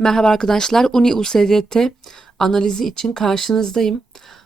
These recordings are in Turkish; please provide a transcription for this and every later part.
Merhaba arkadaşlar, Uni USDT analizi için karşınızdayım.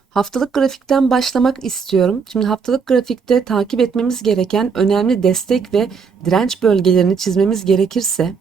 Haftalık grafikten başlamak istiyorum. Şimdi haftalık grafikte takip etmemiz gereken önemli destek ve direnç bölgelerini çizmemiz gerekirse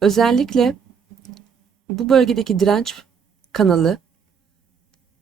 özellikle bu bölgedeki direnç kanalı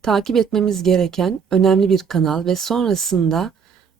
takip etmemiz gereken önemli bir kanal ve sonrasında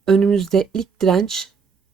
önümüzde ilk direnç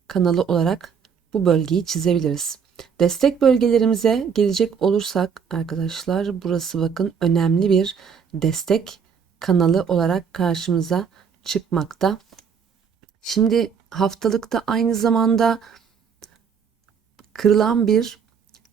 kanalı olarak bu bölgeyi çizebiliriz. Destek bölgelerimize gelecek olursak arkadaşlar burası bakın önemli bir destek kanalı olarak karşımıza çıkmakta. Şimdi haftalıkta aynı zamanda kırılan bir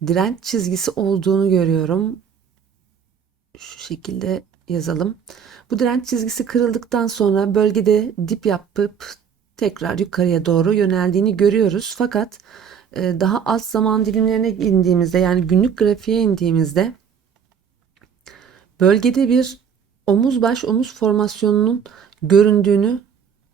direnç çizgisi olduğunu görüyorum. Şu şekilde yazalım. Bu direnç çizgisi kırıldıktan sonra bölgede dip yapıp tekrar yukarıya doğru yöneldiğini görüyoruz. Fakat daha az zaman dilimlerine indiğimizde yani günlük grafiğe indiğimizde bölgede bir omuz baş omuz formasyonunun göründüğünü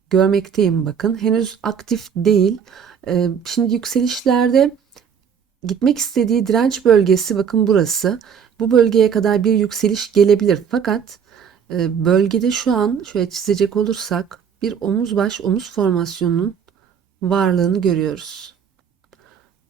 görmekteyim bakın. Henüz aktif değil. E, şimdi yükselişlerde gitmek istediği direnç bölgesi bakın burası. Bu bölgeye kadar bir yükseliş gelebilir. Fakat e, bölgede şu an şöyle çizecek olursak bir omuz baş omuz formasyonunun varlığını görüyoruz.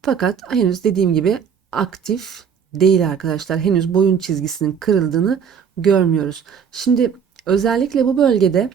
Fakat henüz dediğim gibi aktif değil arkadaşlar. Henüz boyun çizgisinin kırıldığını görmüyoruz. Şimdi özellikle bu bölgede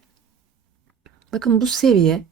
bakın bu seviye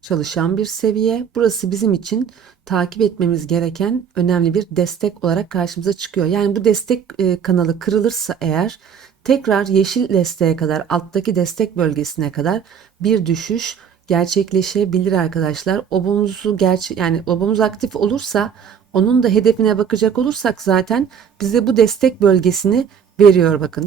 çalışan bir seviye. Burası bizim için takip etmemiz gereken önemli bir destek olarak karşımıza çıkıyor. Yani bu destek e, kanalı kırılırsa eğer tekrar yeşil desteğe kadar alttaki destek bölgesine kadar bir düşüş gerçekleşebilir arkadaşlar. Obumuzu gerçi yani obumuz aktif olursa onun da hedefine bakacak olursak zaten bize bu destek bölgesini veriyor bakın.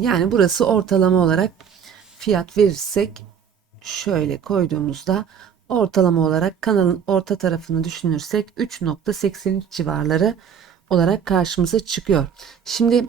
Yani burası ortalama olarak fiyat verirsek şöyle koyduğumuzda ortalama olarak kanalın orta tarafını düşünürsek 3.83 civarları olarak karşımıza çıkıyor. Şimdi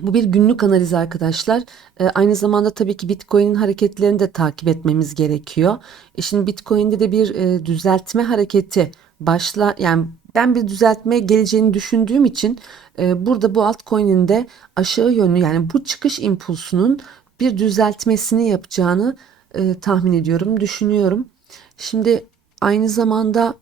bu bir günlük analiz arkadaşlar. E, aynı zamanda tabii ki Bitcoin'in hareketlerini de takip etmemiz gerekiyor. E, şimdi Bitcoin'de de bir e, düzeltme hareketi başla yani ben bir düzeltme geleceğini düşündüğüm için e, burada bu altcoin'in de aşağı yönlü yani bu çıkış impulsunun bir düzeltmesini yapacağını e, tahmin ediyorum, düşünüyorum. Şimdi aynı zamanda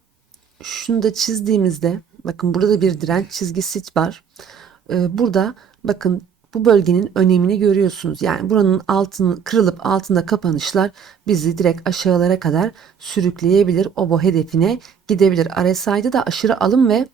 şunu da çizdiğimizde bakın burada bir direnç çizgisi var. E, burada bakın bu bölgenin önemini görüyorsunuz. Yani buranın altını kırılıp altında kapanışlar bizi direkt aşağılara kadar sürükleyebilir. Obo hedefine gidebilir. RSI'de de aşırı alım ve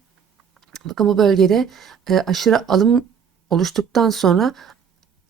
bakın bu bölgede e, aşırı alım oluştuktan sonra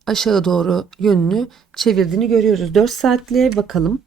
aşağı doğru yönünü çevirdiğini görüyoruz. 4 saatliğe bakalım.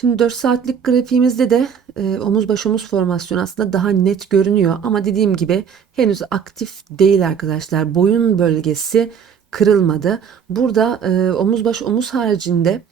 Şimdi 4 saatlik grafiğimizde de e, omuz baş omuz formasyon aslında daha net görünüyor ama dediğim gibi henüz aktif değil arkadaşlar. Boyun bölgesi kırılmadı. Burada e, omuz baş omuz haricinde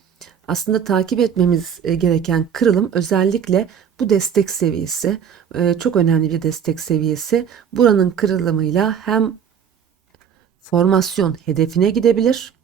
aslında takip etmemiz e, gereken kırılım özellikle bu destek seviyesi. E, çok önemli bir destek seviyesi. Buranın kırılımıyla hem formasyon hedefine gidebilir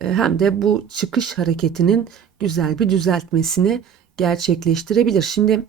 e, hem de bu çıkış hareketinin güzel bir düzeltmesini gerçekleştirebilir. Şimdi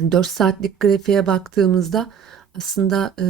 4 saatlik grafiğe baktığımızda aslında e,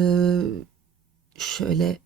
şöyle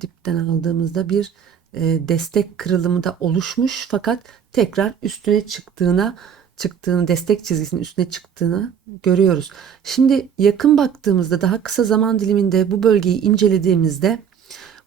dipten aldığımızda bir e, destek kırılımı da oluşmuş fakat tekrar üstüne çıktığına çıktığını destek çizgisinin üstüne çıktığını görüyoruz. Şimdi yakın baktığımızda daha kısa zaman diliminde bu bölgeyi incelediğimizde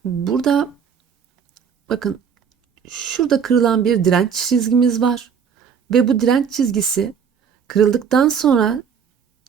burada bakın şurada kırılan bir direnç çizgimiz var. Ve bu direnç çizgisi kırıldıktan sonra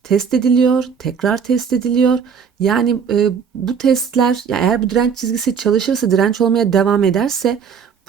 test ediliyor, tekrar test ediliyor. Yani e, bu testler yani eğer bu direnç çizgisi çalışırsa, direnç olmaya devam ederse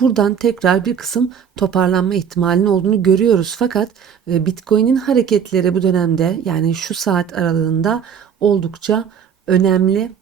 buradan tekrar bir kısım toparlanma ihtimalinin olduğunu görüyoruz. Fakat e, Bitcoin'in hareketleri bu dönemde yani şu saat aralığında oldukça önemli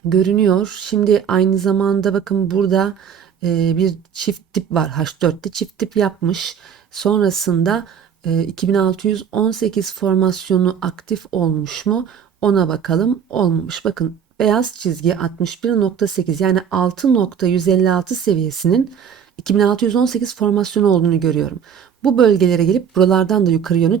görünüyor. Şimdi aynı zamanda bakın burada e, bir çift dip var. H4'te çift dip yapmış. Sonrasında e, 2618 formasyonu aktif olmuş mu? Ona bakalım. Olmamış. Bakın beyaz çizgi 61.8 yani 6.156 seviyesinin 2618 formasyonu olduğunu görüyorum. Bu bölgelere gelip buralardan da yukarı yönü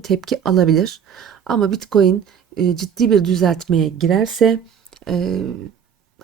tepki alabilir. Ama Bitcoin e, ciddi bir düzeltmeye girerse e,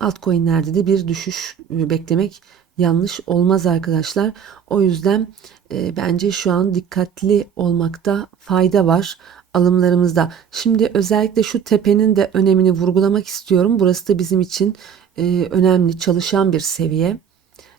altcoin'lerde de bir düşüş e, beklemek yanlış olmaz arkadaşlar. O yüzden e, bence şu an dikkatli olmakta fayda var alımlarımızda. Şimdi özellikle şu tepenin de önemini vurgulamak istiyorum. Burası da bizim için e, önemli çalışan bir seviye.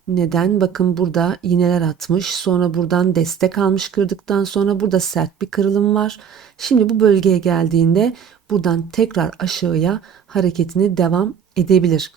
Neden? Bakın burada iğneler atmış. Sonra buradan destek almış kırdıktan sonra burada sert bir kırılım var. Şimdi bu bölgeye geldiğinde buradan tekrar aşağıya hareketini devam edebilir.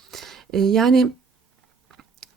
E, yani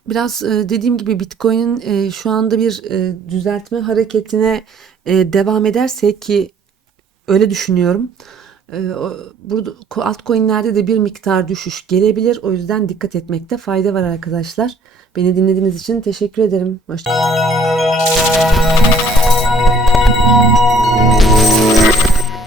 biraz e, dediğim gibi Bitcoin'in e, şu anda bir e, düzeltme hareketine devam ederse ki öyle düşünüyorum. Burada altcoin'lerde de bir miktar düşüş gelebilir. O yüzden dikkat etmekte fayda var arkadaşlar. Beni dinlediğiniz için teşekkür ederim. Hoşça